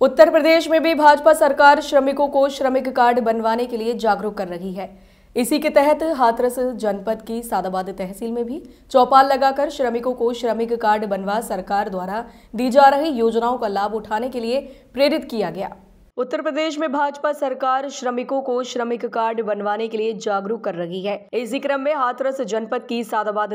उत्तर प्रदेश में भी भाजपा सरकार श्रमिकों को श्रमिक कार्ड बनवाने के लिए जागरूक कर रही है। इसी के तहत हाथरस जनपद की सादाबाद तहसील में भी चौपाल लगाकर श्रमिकों को श्रमिक कार्ड बनवा सरकार द्वारा दी जा रही योजनाओं का लाभ उठाने के लिए प्रेरित किया गया। उत्तर प्रदेश में भाजपा सरकार श्रमिकों को श्रमिक कार्ड बनवाने के लिए जागरूक कर रही है। इसी क्रम में हाथरस जनपद की सादाबाद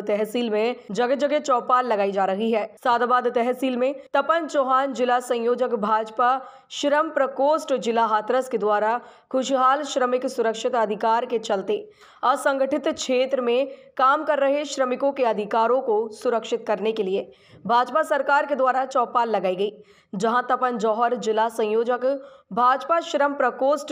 तहसील में जगह जगह चौपाल लगाई जा रही है। सादाबाद तहसील में तपन चौहान जिला संयोजक भाजपा श्रम प्रकोष्ठ जिला हाथरस के द्वारा खुशहाल श्रमिक सुरक्षित अधिकार के चलते असंगठित क्षेत्र में काम कर रहे श्रमिकों के अधिकारों को सुरक्षित करने के लिए भाजपा सरकार के द्वारा चौपाल लगाई गई, जहाँ तपन जौहर जिला संयोजक भाजपा श्रम प्रकोष्ठ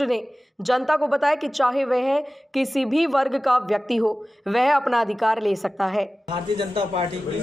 ने जनता को बताया कि चाहे वह किसी भी वर्ग का व्यक्ति हो, वह अपना अधिकार ले सकता है। भारतीय जनता पार्टी की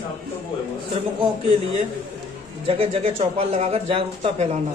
श्रमिकों के लिए जगह जगह चौपाल लगाकर जागरूकता फैलाना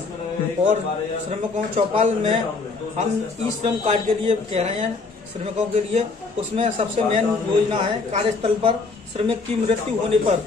और श्रमिकों चौपाल में हम ई श्रम कार्ड के लिए कह रहे हैं, श्रमिकों के लिए। उसमें सबसे मेन योजना है, कार्यस्थल पर श्रमिक की मृत्यु होने पर।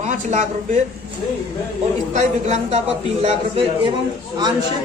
पाँच लाख रुपए और स्थायी विकलांगता पर तीन लाख रुपए एवं आंशिक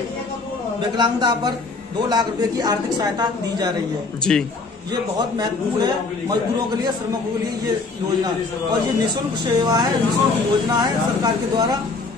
विकलांगता पर दो लाख रुपए की आर्थिक सहायता दी जा रही है। जी। ये बहुत महत्वपूर्ण है। मजदूरों के लिए श्रमिकों के लिए ये योजना। और ये निःशुल्क सेवा है निःशुल्क योजना है सरकार के द्वारा।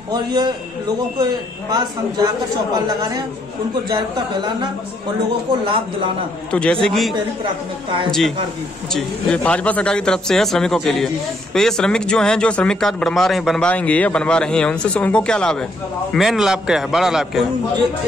और ये लोगों के पास हम जाकर चौपाल लगा रहे हैं उनको जागरूकता फैलाना और लोगों को लाभ दिलाना। तो जैसे कि- पहली प्राथमिकता है जी। सरकार की। जी। ये भाजपा सरकार की तरफ़ से है श्रमिकों के लिए। तो ये श्रमिक जो हैं जो श्रमिक कार्ड बनवा रहे हैं बनवाएँगे या बनवा रहे हैं उनसे उनको क्या लाभ है? मेन लाभ क्या है? बड़ा लाभ क्या है?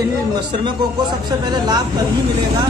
इन श्रमिकों को सबसे पहले लाभ तभी मिलेगा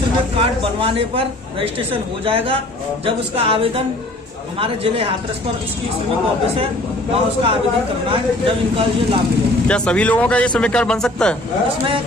श्रमिक कार्ड बनवाने पर रजिस्ट्रेशन हो जाएगा जब उसका आवेदन हमारे ज़िले हाथरस पर इसकी श्रमिक ऑफ़िस है। वहाँ उसका आवेदन करना है। जब इनका ये लाभ मिलेगा क्या सभी लोगों का ये श्रमिक कार्ड बन सकता है? इसमें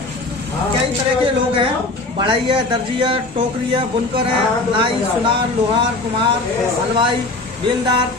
कई तरह के लोग हैं। बढ़ाई है दर्जी है टोकरी है बुनकर है नाई सुनार लोहार कुमार हलवाई बेलदार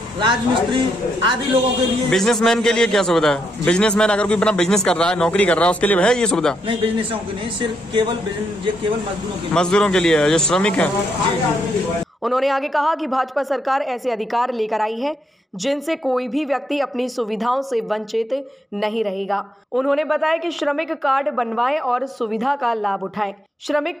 राजमिस्त्री आदि लोगों के लिए बिजनेसमैन के लिए क्या सुविधा है? बिजनेसमैन अगर कोई अपना बिज़नेस कर रहा है नौकरी कर रहा है उसके लिए है ये सुविधा? नहीं बिजनेसों की नहीं सिर्फ़ केवल ये केवल मजदूरों के लिए। मजदूरों के लिए जो श्रमिक हैं। उन्होंने आगे कहा कि भाजपा सरकार ऐसे अधिकार लेकर आई है, जिनसे कोई भी व्यक्ति अपनी सुविधाओं से वंचित नहीं रहेगा। उन्होंने बताया कि श्रमिक कार्ड बनवाएँ और सुविधा का लाभ उठाएँ। श्रमिक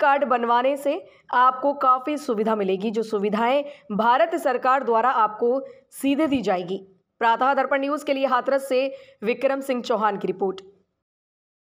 कार्ड बनवाने से आपको काफ़ी सुविधा मिलेगी, जो सुविधाएँ भारत सरकार द्वारा आपको सीधे दी जाएगी। प्रातः दर्पण न्यूज़ के लिए हाथरस से विक्रम सिंह चौहान की रिपोर्ट।